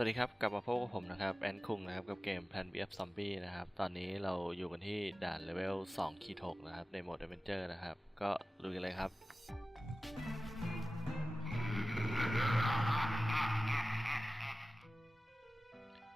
สวัสดีครับกลับมาพบกับผมนะครับแอนคุงนะครับกับเกม Plan BF Zombie นะครับตอนนี้เราอยู่กันที่ด่านเลเวล2ขีด6นะครับในโหมด Adventure นะครับ ก็ลุยกันเลยครับ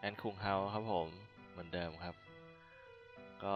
แอนคุงเฮาครับผมเหมือนเดิมครับ ก็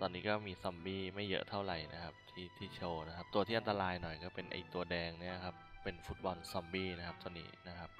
ตอนนี้ก็มีซอมบี้ไม่เยอะเท่าไหร่นะครับที่ที่โชว์นะครับ ตัวที่อันตรายหน่อยก็เป็นไอตัวแดงเนี่ยครับเป็นฟุตบอลซอมบี้นะครับตัวนี้นะครับ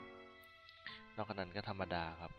นอกนั้นก็ธรรมดาครับ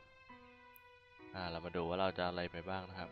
อ่า เรามาดูว่าเราจะอาอะไรไปบ้างนะครับ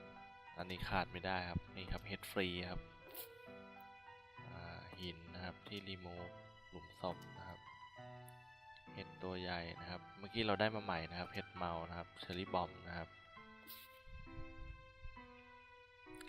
อันนี้ขาดไม่ได้ครับ นี่ครับเฮดฟรีครับ อ่า หินนะครับที่รีโมฟหลุมศพนะครับ เห็ดตัวใหญ่นะครับ เมื่อกี้เราได้มาใหม่นะครับ เห็ดเมานะครับ เชอรี่บอมนะครับ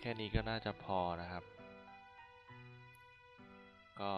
แค่นี้ก็น่าจะพอนะครับ ก็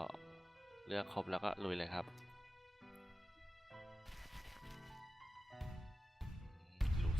เลือกครบแล้วก็ลุยเลยครับ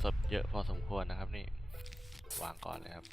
ศพเยอะพอสมควรนะครับนี่ วางก่อนเลยครับ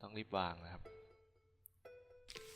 ต้องรีบวางนะครับ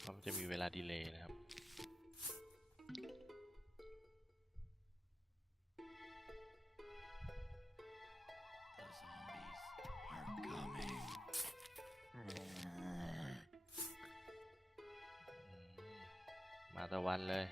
เพราะมันจะมีเวลาดีเลย์นะครับ มาตะวันเลย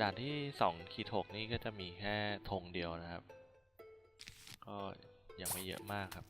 ด่านที่สองขีดหกนี่ก็จะมีแค่ธงเดียวนะครับ ก็ยังไม่เยอะมากครับ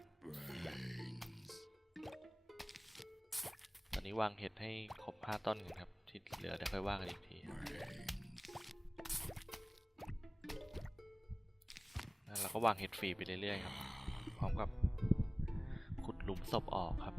ตอนนี้วางเห็ดให้ครบห้าต้นก่อนครับ ที่เหลือเดี๋ยวค่อยว่ากันอีกทีแล้วเราก็วางเห็ดฟรีไปเรื่อยๆครับ พร้อมกับขุดหลุมศพออกครับ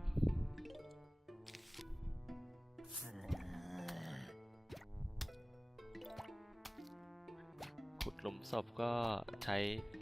ศพก็ใช้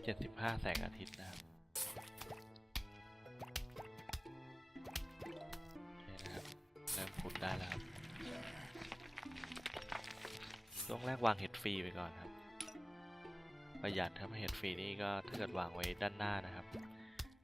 75 แสงอาทิตย์นะครับเริ่มขุดได้แล้วครับช่วงแรกวางเห็ดฟรีไปก่อนครับ ประหยัดครับเห็ดฟรีนี่ก็ถ้าเกิดวางไว้ด้านหน้านะครับ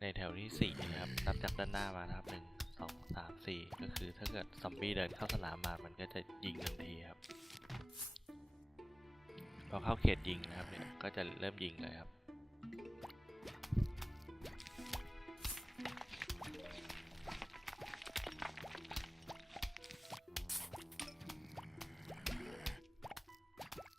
ในแถวที่ 4 นะครับ นับจากด้านหน้ามานะครับ 1 2 3 4 ก็คือถ้าเกิดซอมบี้เดินเข้าสนามมา มันก็จะยิงทันทีครับ พอเข้าเขตยิงนะครับเนี่ยก็จะเริ่มยิงเลยครับ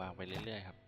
วางไปเรื่อยๆครับ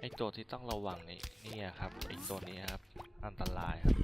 ไอตัวที่ต้องระวังนี่นี่ครับไอตัวนี้ครับอันตรายครับ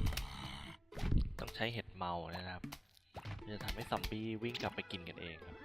ต้องใช้เห็ดเมานะครับ จะทำให้ซอมบี้วิ่งกลับไปกินกันเองครับ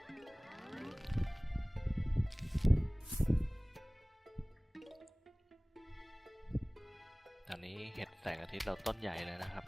ตอนนี้เห็ดแสงอาทิตย์เราต้นใหญ่เลยนะครับ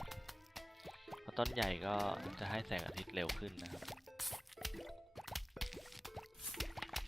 เพราะต้นใหญ่ก็จะให้แสงอาทิตย์เร็วขึ้นนะครับ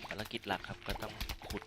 ภารกิจหลักครับก็ต้องขุด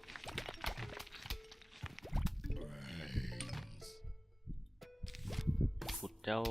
เจ้า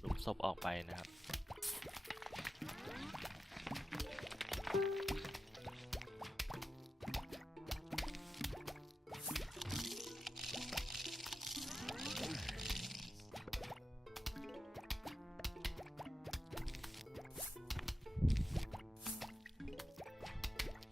หลุมศพออกไปนะครับ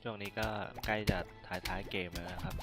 ช่วงนี้ก็ใกล้จะท้ายท้ายเกมแล้วนะครับ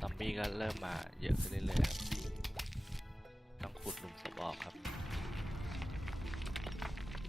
ซอมบี้ก็เริ่มมาเยอะขึ้นเรื่อยๆ ขุดหลุมศพออกครับ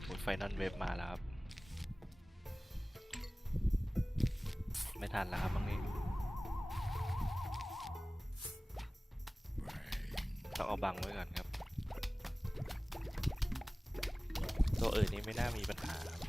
ขุดไฟนอลเว็บมาแล้วครับ ไม่ทันแล้วครับบางนี้ต้องเอาบังไว้ก่อนครับ ตัวอื่นนี้ไม่น่ามีปัญหาครับ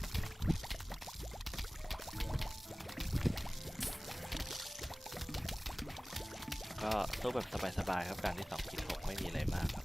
ก็สู้แบบสบายๆครับการที่2กิน6ไม่มีอะไรมากครับ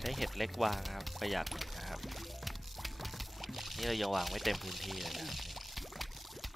ใช้เห็ดเล็กวางครับ ประหยัดนะครับนี่เรายังวางไม่เต็มพื้นที่เลยนะครับ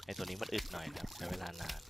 ไอตัวนี้มันอึดหน่อยนะครับใช้เวลานาน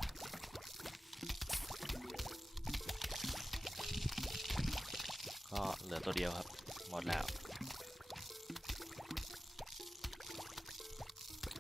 ก็เหลือตัวเดียวครับ หมดแล้ว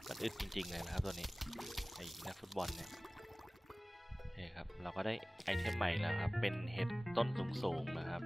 ประเด็นอึดจริงๆเลยนะครับตัวนี้ไอ้นักฟุตบอลเนี่ยโอเคครับเราก็ได้ไอเทมใหม่แล้วครับเป็นเห็ดต้นสูงๆนะครับ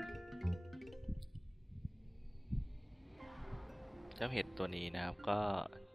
เจ้าเห็ดตัวนี้นะครับก็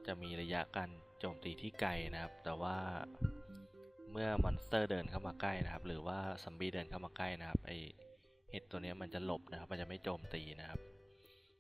จะมีระยะการโจมตีที่ไกลนะครับ แต่ว่าเมื่อมอนสเตอร์เดินเข้ามาใกล้นะครับ หรือว่าซัมบี้เดินเข้ามาใกล้นะครับไอเห็ดตัวนี้มันจะหลบนะครับ มันจะไม่โจมตีนะครับ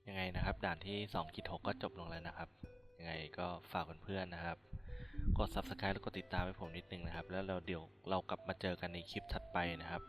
ยังไงนะครับ ด่านที่2คิด6ก็จบลงแล้วนะครับ ยังไงก็ฝากเพื่อนๆนะครับ กด subscribe แล้วกดติดตามให้ผมนิดนึงนะครับ แล้วเราเดี๋ยวเรากลับมาเจอกันในคลิปถัดไปนะครับ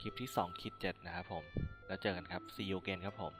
คลิปที่2คิด7นะครับผม แล้วเจอกันครับ see you again ครับผม